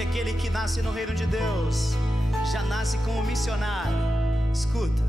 aquele que nasce no reino de Deus já nasce como missionário. Escuta.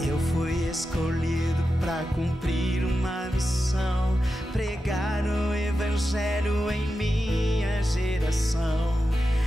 Eu fui escolhido para cumprir uma missão, pregar o evangelho em minha geração.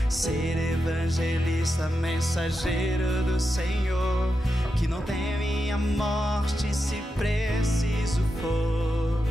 Ser evangelista, mensageiro do Senhor, que não teme a morte se preciso for.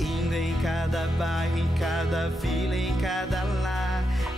Indo em cada bairro, em cada vila, em cada lar,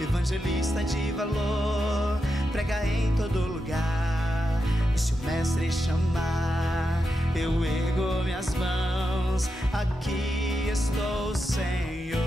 evangelista de valor, prega em todo lugar. E se o mestre chamar, eu ergo minhas mãos, aqui estou, Senhor.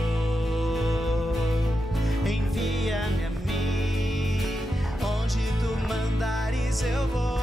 Envia-me a mim, onde tu mandares eu vou.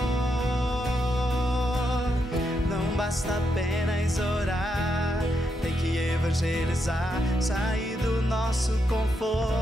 Não basta apenas orar, tem que evangelizar, sair do nosso conforto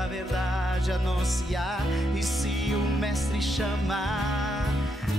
a verdade anunciar. E se o mestre chamar,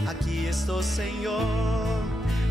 aqui estou, Senhor.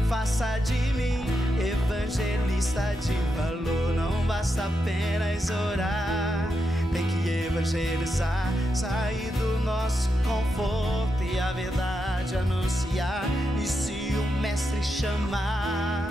Faça de mim evangelista de valor. Não basta apenas orar, tem que evangelizar, sair do nosso conforto e a verdade anunciar. E se o mestre chamar,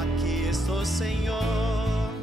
aqui estou, Senhor.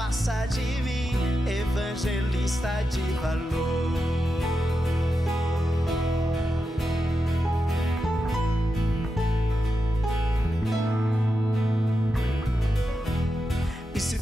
Faça de mim evangelista de valor.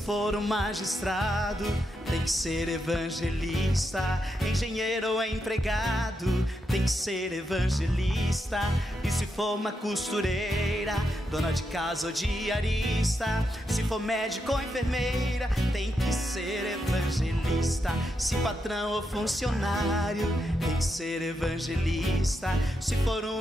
For um magistrado, tem que ser evangelista. Engenheiro ou empregado, tem que ser evangelista. E se for uma costureira, dona de casa ou diarista, se for médico ou enfermeira, tem que ser evangelista. Se patrão ou funcionário, tem que ser evangelista. Se for um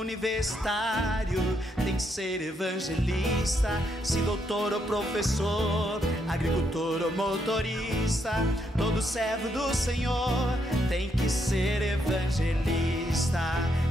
universitário, tem que ser evangelista. Se doutor ou professor, agricultor ou motorista, todo servo do Senhor tem que ser evangelista.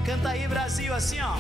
Canta aí, Brasil, assim ó.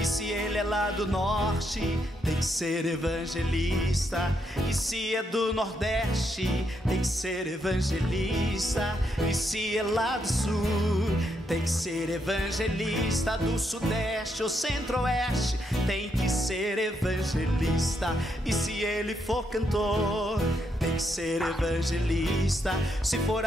E se ele é lá do norte, tem que ser evangelista. E se é do nordeste, tem que ser evangelista. E se é lá do sul, tem que ser evangelista. Do sudeste ou centro-oeste, tem que ser evangelista. E se ele for cantor, tem que ser evangelista. Se for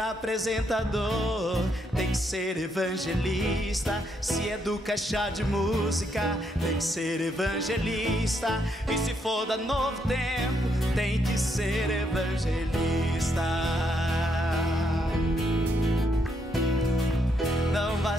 apresentador, tem que ser evangelista. Se é do caixa de música, tem que ser evangelista. E se for da novo tempo, tem que ser evangelista.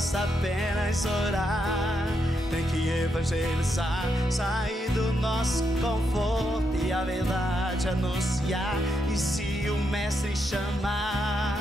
Basta apenas orar, tem que evangelizar, sair do nosso conforto e a verdade anunciar. E se o mestre chamar,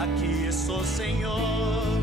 aqui sou Senhor,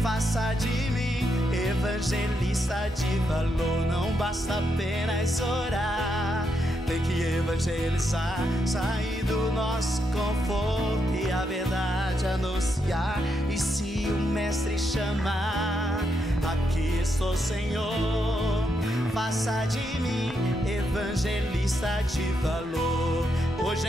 faça de mim evangelista de valor. Não basta apenas orar. Tem que evangelizar, sair do nosso conforto e a verdade anunciar. E se o mestre chamar, aqui estou, Senhor. Faça de mim evangelista de valor. Hoje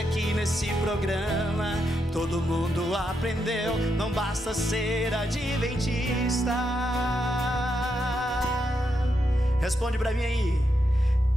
aqui nesse programa, todo mundo aprendeu. Não basta ser adventista. Responde pra mim aí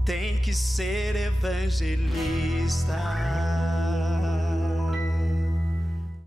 tem que ser evangelista.